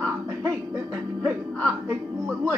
Uh, hey, hey, uh, hey,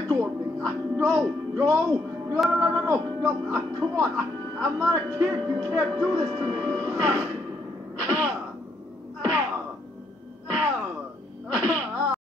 go of me. Uh, no, no, no, no, no, no, no. Uh, come on, I, I'm not a kid. You can't do this to me. Uh, uh.